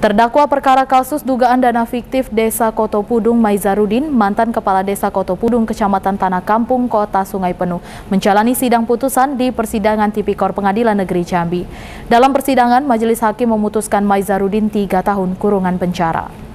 Terdakwa perkara kasus dugaan dana fiktif Desa Koto Pudung Maizarudin, mantan Kepala Desa Koto Pudung, Kecamatan Tanah Kampung, Kota Sungai Penuh, menjalani sidang putusan di persidangan Tipikor Pengadilan Negeri Jambi. Dalam persidangan, Majelis Hakim memutuskan Maizarudin tiga tahun kurungan penjara.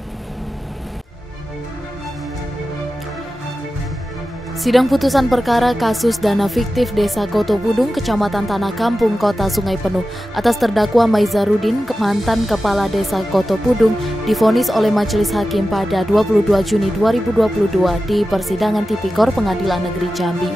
Sidang putusan perkara kasus dana fiktif Desa Koto Budung, Kecamatan Tanah Kampung, Kota Sungai Penuh atas terdakwa Maizarudin, mantan Kepala Desa Koto Pudung, difonis oleh Majelis Hakim pada 22 Juni 2022 di persidangan tipikor Pengadilan Negeri Jambi.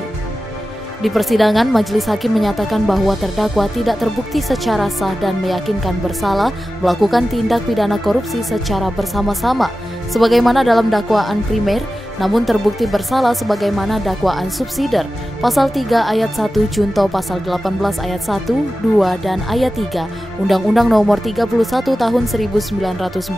Di persidangan, Majelis Hakim menyatakan bahwa terdakwa tidak terbukti secara sah dan meyakinkan bersalah melakukan tindak pidana korupsi secara bersama-sama, sebagaimana dalam dakwaan primer namun terbukti bersalah sebagaimana dakwaan subsider pasal 3 ayat 1 junto pasal 18 ayat 1, 2 dan ayat 3 Undang-Undang Nomor 31 Tahun 1999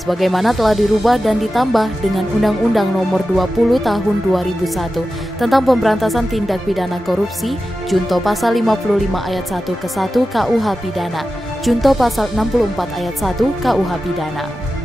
sebagaimana telah dirubah dan ditambah dengan Undang-Undang Nomor 20 Tahun 2001 tentang pemberantasan tindak pidana korupsi junto pasal 55 ayat 1 ke 1 KUH pidana junto pasal 64 ayat 1 KUH pidana.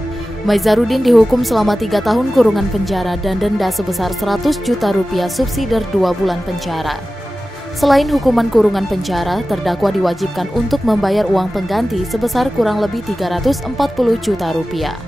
Maizarudin dihukum selama tiga tahun kurungan penjara dan denda sebesar 100 juta rupiah subsidi dua bulan penjara. Selain hukuman kurungan penjara, terdakwa diwajibkan untuk membayar uang pengganti sebesar kurang lebih 340 juta rupiah.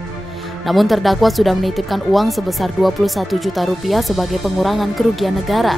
Namun terdakwa sudah menitipkan uang sebesar 21 juta rupiah sebagai pengurangan kerugian negara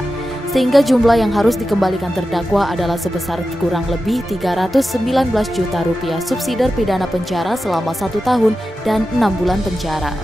sehingga jumlah yang harus dikembalikan terdakwa adalah sebesar kurang lebih 319 juta rupiah subsidi pidana penjara selama satu tahun dan enam bulan penjara.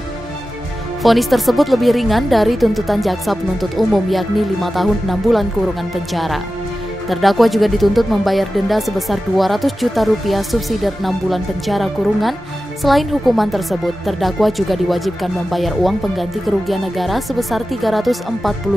Fonis tersebut lebih ringan dari tuntutan jaksa penuntut umum yakni lima tahun enam bulan kurungan penjara. Terdakwa juga dituntut membayar denda sebesar 200 juta rupiah subsidi 6 bulan penjara kurungan. Selain hukuman tersebut, terdakwa juga diwajibkan membayar uang pengganti kerugian negara sebesar 340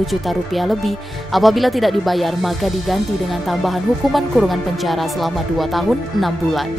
juta rupiah lebih. Apabila tidak dibayar, maka diganti dengan tambahan hukuman kurungan penjara selama 2 tahun 6 bulan.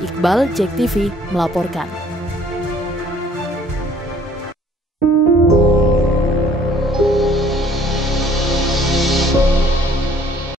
Iqbal, Jek TV, melaporkan.